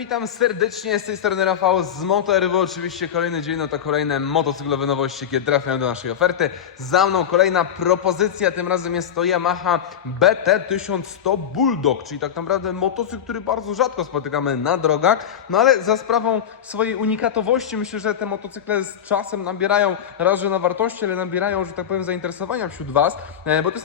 witam serdecznie z tej strony Rafał z MotoRW. Oczywiście kolejny dzień, no to kolejne motocyklowe nowości, kiedy trafiają do naszej oferty. Za mną kolejna propozycja, tym razem jest to Yamaha BT1100 Bulldog, czyli tak naprawdę motocykl, który bardzo rzadko spotykamy na drogach, no ale za sprawą swojej unikatowości myślę, że te motocykle z czasem nabierają raz, że na wartości, ale nabierają, że tak powiem, zainteresowania wśród Was, e, bo to jest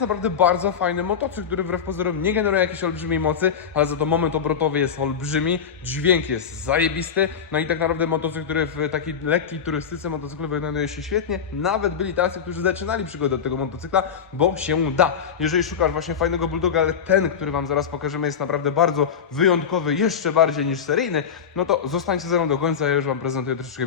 naprawdę bardzo fajny motocykl, który wbrew pozorom nie generuje jakiejś olbrzymiej mocy, ale za to moment obrotowy jest olbrzymi, dźwięk jest zajebisty, no i tak naprawdę motocykl, który w takiej lekkiej turystyce motocyklowej znajduje się świetnie, nawet byli tacy, którzy zaczynali przygodę od tego motocykla, bo się da. Jeżeli szukasz właśnie fajnego bulldoga, ale ten, który Wam zaraz pokażemy jest naprawdę bardzo wyjątkowy, jeszcze bardziej niż seryjny, no to zostańcie ze mną do końca, ja już Wam prezentuję troszeczkę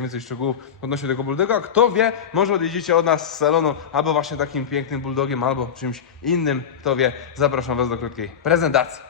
więcej szczegółów odnośnie tego bulldoga. Kto wie, może odjedziecie od nas z salonu albo właśnie takim pięknym bulldogiem, albo czymś innym, kto wie. Zapraszam Was do krótkiej prezentacji.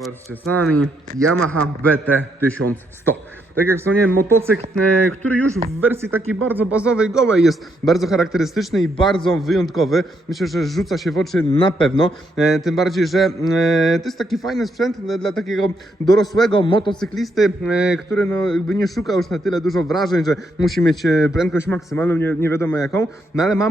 Zobaczcie sami, Yamaha BT1100. Tak jak wspomniałem, motocykl, e, który już w wersji takiej bardzo bazowej, gołej jest bardzo charakterystyczny i bardzo wyjątkowy. Myślę, że rzuca się w oczy na pewno. E, tym bardziej, że e, to jest taki fajny sprzęt dla- takiego dorosłego motocyklisty, który no, jakby nie szuka już na tyle dużo wrażeń, że musi mieć prędkość maksymalną, nie, nie wiadomo jaką, no ale ma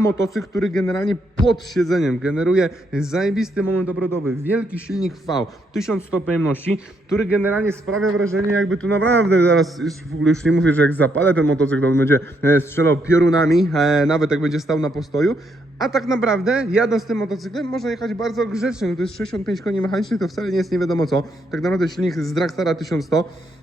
motocykl, który generalnie pod siedzeniem generuje zajebisty moment obrotowy, wielki silnik V, 1100 pojemności, który generalnie sprawia wrażenie, jakby tu naprawdę zaraz, już w ogóle już nie mówię, że jak zapalę ten motocykl, to on będzie e, strzelał piorunami, e, nawet jak będzie stał na postoju, a tak naprawdę jadąc tym motocyklem można jechać bardzo grzecznie, no to jest 65 koni mechanicznych, to wcale nie jest nie wiadomo co, tak naprawdę silnik z Dragstara 1100,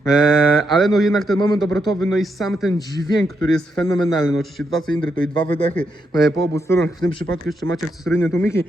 e, ale no jednak ten moment obrotowy, no i sam ten dźwięk, który jest fenomenalny, no oczywiście dwa cylindry, to i dwa wydechy e, po obu stronach, w tym przypadku jeszcze macie akcesoryjne tłumiki, e,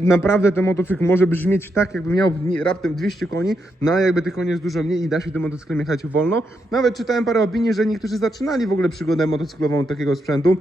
naprawdę ten motocykl może brzmieć tak, jakby miał raptem 200 koni, no a jakby tych koni jest dużo mniej i da się tym motocyklem jechać wolno. Nawet czytałem parę opinii, że niektórzy zaczynali w ogóle przygodę motocyklową takiego sprzętu.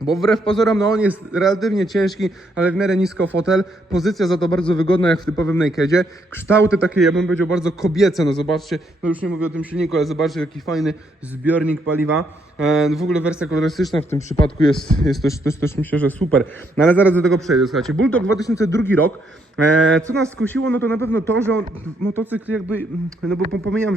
Bo wbrew pozorom, no on jest relatywnie ciężki, ale w miarę nisko fotel. Pozycja za to bardzo wygodna, jak w typowym nakedzie. Kształty takie, ja bym powiedział, bardzo kobiece. No zobaczcie, no już nie mówię o tym silniku, ale zobaczcie, jaki fajny zbiornik paliwa. E, w ogóle wersja kolorystyczna w tym przypadku jest, jest też, też, też myślę, że super. No ale zaraz do tego przejdę, słuchajcie. Bulldog 2002 rok. E, co nas skusiło, no to na pewno to, że on, motocykl jakby, no bo po- pomijam,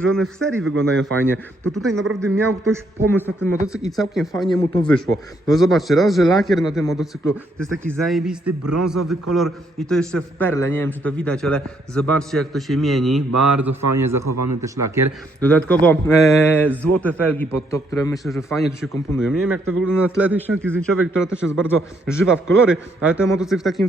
że one w serii wyglądają fajnie, to tutaj naprawdę miał ktoś pomysł na ten motocykl i całkiem fajnie mu to wyszło. No zobaczcie, raz, że lakier na tym motocyklu to jest taki zajebisty brązowy kolor i to jeszcze w perle, nie wiem czy to widać, ale zobaczcie jak to się mieni, bardzo fajnie zachowany też lakier. Dodatkowo e, złote felgi pod to, które myślę, że fajnie tu się komponują. Nie wiem jak to wygląda na tle tej ścianki zdjęciowej, która też jest bardzo żywa w kolory, ale ten motocykl w takim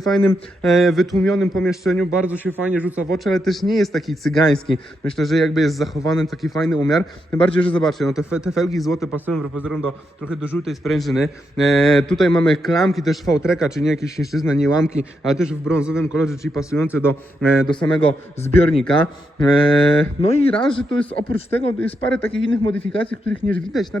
fajnym, e, wytłumionym pomieszczeniu bardzo się fajnie rzuca w oczy, ale też nie jest taki cygański. Myślę, że jakby jest zachowany taki fajny umiar. Tym bardziej, że zobaczcie, no te, te felgi złote pasują pozorom do, trochę do żółtej sprężyny. E, tutaj mamy klamki też V-treka, czyli nie jakieś chińszczyzna, nie łamki, ale też w brązowym kolorze, czyli pasujące do, e, do samego zbiornika. E, no i raz, że to jest oprócz tego jest parę takich innych modyfikacji, których nie widać na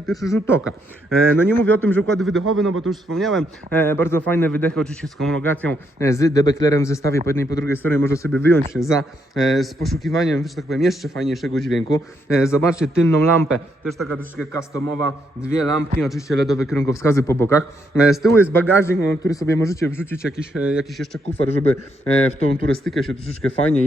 pierwszy rzut oka. E, no nie mówię o tym, że układy wydechowe, no bo to już wspomniałem, e, bardzo fajne wydechy oczywiście z homologacją, e, z debeklerem w zestawie po jednej i po drugiej stronie można sobie wyjąć za e, z poszukiwaniem, że tak powiem, jeszcze fajniejszego dźwięku. E, zobaczcie tylną lampę, też taka troszeczkę customowa, dwie lampki, oczywiście LEDowe kierunkowskazy po bokach. E, z tyłu jest bagażnik, na który sobie możecie wrzucić jakiś, e, jakiś jeszcze kufer, żeby e, w tą turystykę się troszeczkę fajniej,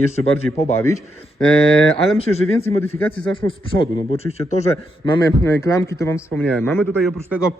jeszcze bardziej pobawić. Ale myślę, że więcej modyfikacji zaszło z przodu, no bo oczywiście to, że mamy klamki, to Wam wspomniałem. Mamy tutaj oprócz tego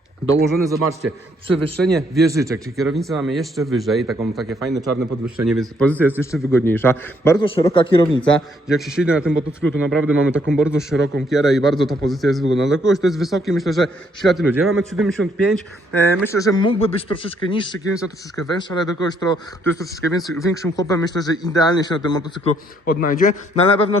Dołożone, zobaczcie, przewyższenie wieżyczek, czyli kierownicę mamy jeszcze wyżej, taką, takie fajne czarne podwyższenie, więc pozycja jest jeszcze wygodniejsza. Bardzo szeroka kierownica, gdzie jak się siedzi na tym motocyklu, to naprawdę mamy taką bardzo szeroką kierę i bardzo ta pozycja jest wygodna. Dla kogoś to jest wysoki, myślę, że światły ludzie. Ja mamy 75, e, myślę, że mógłby być troszeczkę niższy, kierownica troszeczkę węższa, ale do kogoś, kto, kto jest troszeczkę więcej, większym chłopem, myślę, że idealnie się na tym motocyklu odnajdzie. No ale na pewno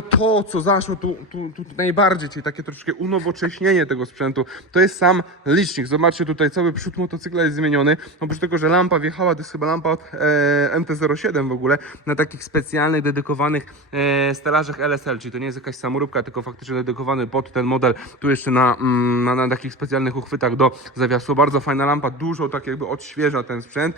to, co zaszło tu, tu, tu najbardziej, czyli takie troszeczkę unowocześnienie tego sprzętu, to jest sam licznik. Zobaczcie, zobaczcie tutaj, cały przód motocykla jest zmieniony. Oprócz tego, że lampa wjechała, to jest chyba lampa od e, MT-07 w ogóle, na takich specjalnych, dedykowanych e, stelażach LSL, czyli to nie jest jakaś samoróbka, tylko faktycznie dedykowany pod ten model. Tu jeszcze na, mm, na, na takich specjalnych uchwytach do zawiasu. Bardzo fajna lampa, dużo tak jakby odświeża ten sprzęt.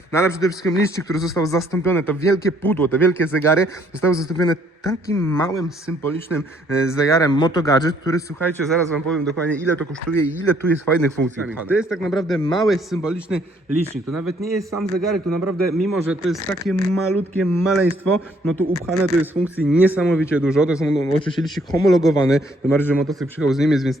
No ale przede wszystkim licznik, który został zastąpiony, to wielkie pudło, te wielkie zegary zostały zastąpione takim małym, symbolicznym e, zegarem Moto Gadget, który słuchajcie, zaraz wam powiem dokładnie ile to kosztuje i ile tu jest fajnych funkcji. To jest tak naprawdę mały, symboliczny licznik. To nawet nie jest sam zegarek, to naprawdę, mimo że to jest takie malutkie maleństwo, no to upchane to jest funkcji niesamowicie dużo. To jest no, oczywiście licznik homologowany, tym bardziej, że motocykl przyjechał z Niemiec, więc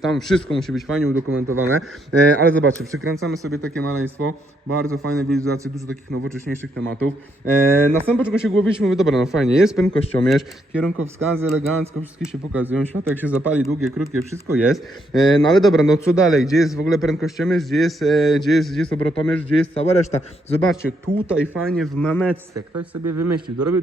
tam wszystko musi być fajnie udokumentowane. E, ale zobaczcie, przekręcamy sobie takie maleństwo, bardzo fajne wizualizacje, dużo takich nowocześniejszych tematów. E, na samym początku się głowiliśmy, mówię, dobra, no fajnie, jest prędkościomierz, kierunkowskazy elegancko, wszystkie się pokazują, światło jak się zapali, długie, krótkie, wszystko jest. E, no ale dobra, no co dalej? Gdzie jest w ogóle prędkościomierz, gdzie jest, e, gdzie jest, gdzie jest obrotomierz, gdzie jest cała reszta? Zobaczcie, tutaj fajnie w manetce, ktoś sobie wymyślił, dorobił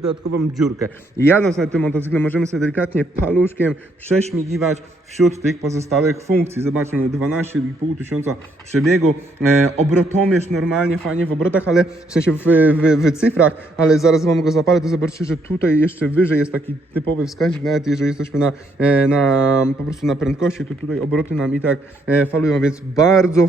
dodatkową dziurkę. I jadąc na tym motocyklem możemy sobie delikatnie paluszkiem prześmigiwać wśród tych pozostałych funkcji. Zobaczmy, 12,5 tysiąca przebiegu, e, obrotomierz normalnie, fajnie w obrotach, ale w sensie w, w, w cyfrach, ale zaraz wam go zapalę, to zobaczcie, że tutaj jeszcze wyżej jest taki typowy wskaźnik, nawet jeżeli jesteśmy na, e, na po prostu na prędkości, to tutaj obroty nam i tak e, falują, więc bardzo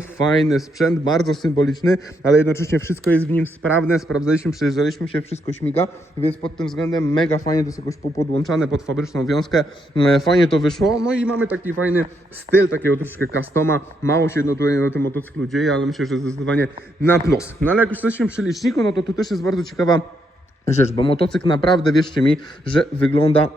fajny sprzęt, bardzo symboliczny, ale jednocześnie wszystko jest w nim sprawne, sprawdzaliśmy, przejeżdżaliśmy się, wszystko śmiga, więc pod tym względem mega fajnie to jest jakoś podłączane pod fabryczną wiązkę, e, fajnie to wyszło, no i mamy taki fajny styl, takiego troszeczkę customa, mało się no tutaj na tym motocyklu dzieje, ale myślę, że zdecydowanie na plus. No ale jak już jesteśmy przy liczniku, no to tu też jest bardzo ciekawa rzecz, bo motocykl naprawdę, wierzcie mi, że wygląda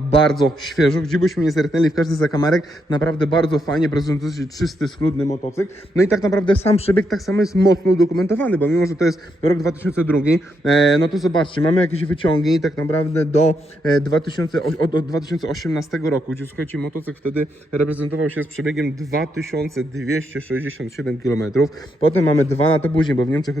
bardzo świeżo. Gdzie byśmy nie zerknęli w każdy zakamarek, naprawdę bardzo fajnie prezentujący się czysty, schludny motocykl. No i tak naprawdę sam przebieg tak samo jest mocno udokumentowany, bo mimo, że to jest rok 2002, e, no to zobaczcie, mamy jakieś wyciągi tak naprawdę do, e, 2000, od, od 2018 roku, gdzie słuchajcie, motocykl wtedy reprezentował się z przebiegiem 2267 km. Potem mamy dwa lata później, bo w Niemczech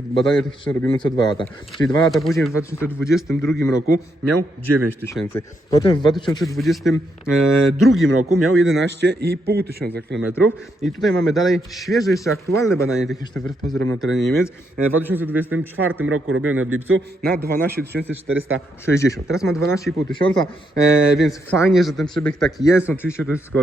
badania techniczne robimy co dwa lata, czyli dwa lata później w 2020 2022 roku miał 9 tysięcy. Potem w 2022 roku miał 11,5 tysiąca kilometrów. I tutaj mamy dalej świeże, jeszcze aktualne badanie techniczne wbrew pozorom na terenie Niemiec. E, W 2024 roku robione w lipcu na 12 460. Teraz ma 12,5 tysiąca, e, więc fajnie, że ten przebieg taki jest. Oczywiście to jest wszystko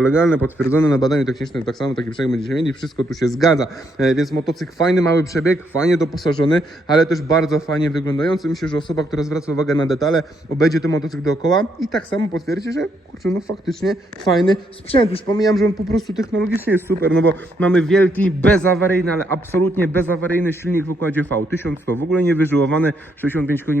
legalne, potwierdzone na badaniu technicznym. Tak samo taki przebieg będziecie mieli. Wszystko tu się zgadza. E, Więc motocykl fajny, mały przebieg, fajnie doposażony, ale też bardzo fajnie wyglądający. Myślę, że osoba, która zwraca uwagę na detale, obejdzie ten motocykl dookoła i tak samo potwierdzi, że kurczę, no faktycznie fajny sprzęt. Już pomijam, że on po prostu technologicznie jest super, no bo mamy wielki, bezawaryjny, ale absolutnie bezawaryjny silnik w układzie V. 1100, w ogóle nie wyżyłowany, 65 koni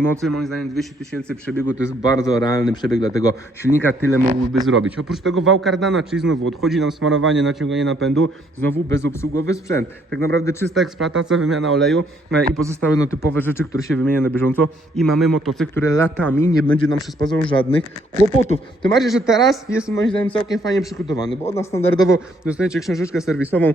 mocy, moim zdaniem 200 tysięcy przebiegu to jest bardzo realny przebieg dla tego silnika, tyle mógłby zrobić. Oprócz tego wał kardana, czyli znowu odchodzi nam smarowanie, naciąganie napędu, znowu bezobsługowy sprzęt. Tak naprawdę czysta eksploatacja, wymiana oleju e, i pozostałe no, typowe rzeczy, które się wymienia na bieżąco i mamy motocykl, który latami nie będzie nam przysparzał żadnych kłopotów. Tym bardziej, że teraz jest moim zdaniem całkiem fajnie przygotowany, bo od nas standardowo dostaniecie książeczkę serwisową,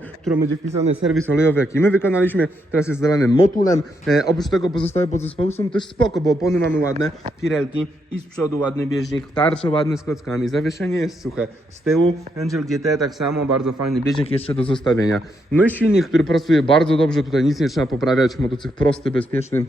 którą będzie wpisany serwis olejowy, jaki my wykonaliśmy. Teraz jest zalany motulem. E, oprócz tego pozostałe podzespoły są też spoko, bo opony mamy ładne, pirelki i z przodu ładny bieżnik, tarcze ładne z klockami, zawieszenie jest suche. Z tyłu Angel GT tak samo, bardzo fajny bieżnik jeszcze do zostawienia. No i silnik, który pracuje bardzo dobrze, tutaj nic nie trzeba poprawiać, motocykl prosty, bezpieczny.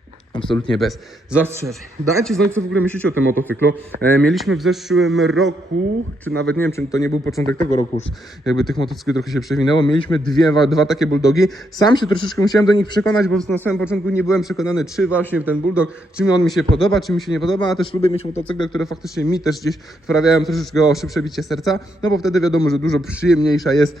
Absolutnie bez zastrzeżeń. Dajcie znać, co w ogóle myślicie o tym motocyklu. E, mieliśmy w zeszłym roku, czy nawet nie wiem, czy to nie był początek tego roku, już jakby tych motocykli trochę się przewinęło. Mieliśmy dwie, wa- dwa takie bulldogi. Sam się troszeczkę musiałem do nich przekonać, bo na samym początku nie byłem przekonany, czy właśnie ten bulldog, czy mi on mi się podoba, czy mi się nie podoba, a też lubię mieć motocykle, które faktycznie mi też gdzieś wprawiają troszeczkę o szybsze bicie serca, no bo wtedy wiadomo, że dużo przyjemniejsza jest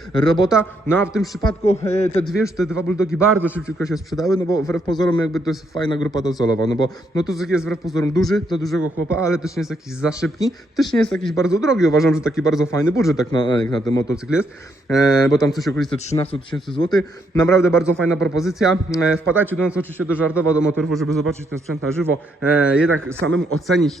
robota. No a w tym przypadku e, te dwie, te dwa bulldogi bardzo szybciutko się sprzedały, no bo wbrew pozorom jakby to jest fajna grupa docelowa, no bo motocykl jest wbrew pozorom duży dla dużego chłopa, ale też nie jest jakiś za szybki, też nie jest jakiś bardzo drogi. Uważam, że taki bardzo fajny budżet tak na, jak na ten motocykl jest, e, bo tam coś okolice 13 tysięcy złotych. Naprawdę bardzo fajna propozycja. E, wpadajcie do nas oczywiście do Żartowa, do Motorwu, żeby zobaczyć ten sprzęt na żywo, e, jednak samemu ocenić,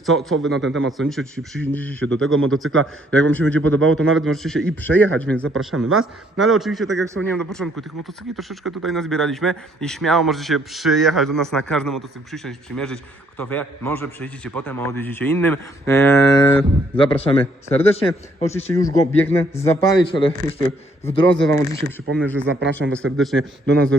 co, co wy na ten temat sądzicie, czy przyjdziecie się do tego motocykla. Jak wam się będzie podobało, to nawet możecie się i przejechać, więc zapraszamy was. No ale oczywiście, tak jak wspomniałem na początku, tych motocykli troszeczkę tutaj nazbieraliśmy i śmiało możecie przyjechać do nas na każdy motocykl, przysiąść, przymierzyć. Kto wie, może przyjdziecie potem, a odjedziecie innym. Eee, zapraszamy serdecznie. Oczywiście już go biegnę zapalić, ale jeszcze w drodze Wam oczywiście przypomnę, że zapraszam Was serdecznie do nas do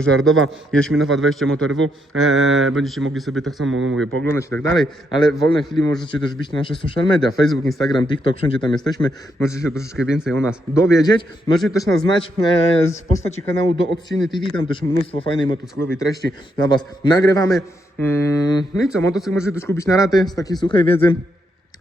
Żardowa, Jaśminowa 20 Motor W. E, będziecie mogli sobie tak samo, no mówię, pooglądać i tak dalej, ale w wolnej chwili możecie też bić na nasze social media, Facebook, Instagram, TikTok, wszędzie tam jesteśmy. Możecie się troszeczkę więcej o nas dowiedzieć. Możecie też nas znać e, postaci kanału do Odciny TV, tam też mnóstwo fajnej motocyklowej treści dla Was nagrywamy. Mm, no i co, motocykl możecie też kupić na raty z takiej suchej wiedzy.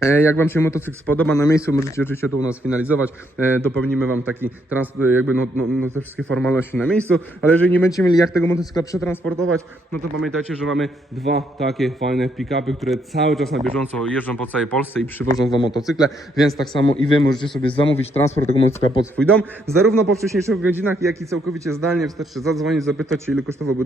E, Jak Wam się motocykl spodoba na miejscu, możecie oczywiście to u nas finalizować. E, Dopełnimy Wam taki trans, e, jakby no, no, no te wszystkie formalności na miejscu, ale jeżeli nie będziecie mieli jak tego motocykla przetransportować, no to pamiętajcie, że mamy dwa takie fajne pick-upy, które cały czas na bieżąco jeżdżą po całej Polsce i przywożą Wam motocykle, więc tak samo i Wy możecie sobie zamówić transport tego motocykla pod swój dom, zarówno po wcześniejszych godzinach, jak i całkowicie zdalnie. Wystarczy zadzwonić, zapytać się, ile kosztowałby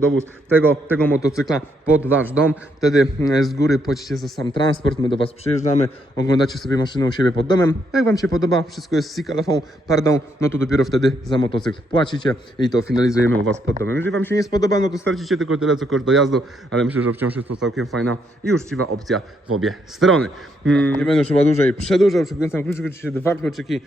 dowóz tego, tego motocykla pod Wasz dom. Wtedy z góry płacicie za sam transport, my do Was przyjeżdżamy, oglądacie sobie maszynę u siebie pod domem. Jak Wam się podoba, wszystko jest sikalafą, pardą, no to dopiero wtedy za motocykl płacicie i to finalizujemy u Was pod domem. Jeżeli Wam się nie spodoba, no to stracicie tylko tyle, co koszt dojazdu, ale myślę, że wciąż jest to całkiem fajna i uczciwa opcja w obie strony. Mm, nie będę już chyba dłużej przedłużał, przykręcam kluczyk, oczywiście dwa kluczyki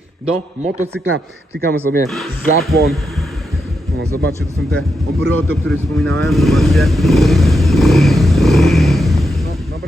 do motocykla. Klikamy sobie zapłon. No, zobaczcie, to są te obroty, o których wspominałem. Zobaczcie.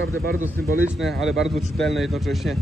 No, naprawdę bardzo symboliczne, ale bardzo czytelne jednocześnie.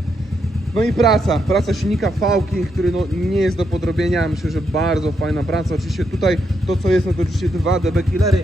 No i praca, praca silnika Fałki, który no nie jest do podrobienia. Myślę, że bardzo fajna praca. Oczywiście tutaj to co jest, no to oczywiście dwa DB killery,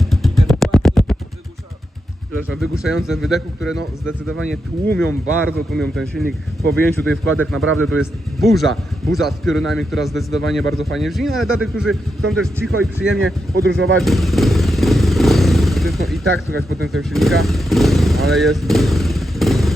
przepraszam, wygłuszające wydechu, które no zdecydowanie tłumią, bardzo tłumią ten silnik. Po wyjęciu tej wkładek naprawdę to jest burza, burza z piorunami, która zdecydowanie bardzo fajnie brzmi, ale dla tych, którzy chcą też cicho i przyjemnie podróżować, no i tak słychać potencjał silnika, ale jest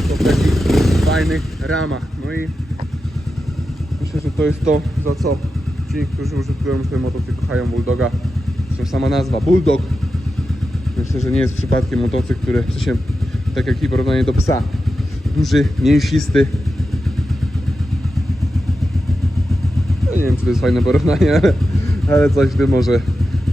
to w takich fajnych ramach. No i myślę, że to jest to, za co ci, którzy użytkują już ten motocykl, kochają Bulldoga. Zresztą sama nazwa, Bulldog. Myślę, że nie jest przypadkiem motocykl, który, w sensie, tak jak i porównanie do psa, duży, mięsisty. No nie wiem, czy to jest fajne porównanie, ale, ale coś w tym może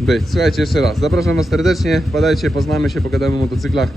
być. Słuchajcie, jeszcze raz, zapraszam Was serdecznie, wpadajcie, poznamy się, pogadamy o motocyklach.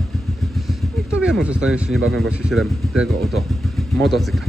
I kto wie, może stanie się niebawem właścicielem tego oto motocykla.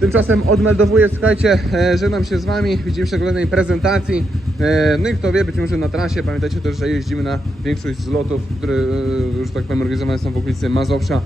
Tymczasem odmeldowuję, słuchajcie, e, żegnam się z Wami, widzimy się w kolejnej prezentacji. E, No i kto wie, być może na trasie, pamiętajcie też, że jeździmy na większość zlotów, które e, już tak powiem organizowane są w okolicy Mazowsza,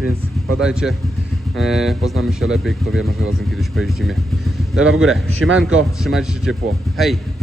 więc wpadajcie, e, poznamy się lepiej, kto wie, może razem kiedyś pojeździmy. Lewa w górę, siemanko, trzymajcie się ciepło, hej!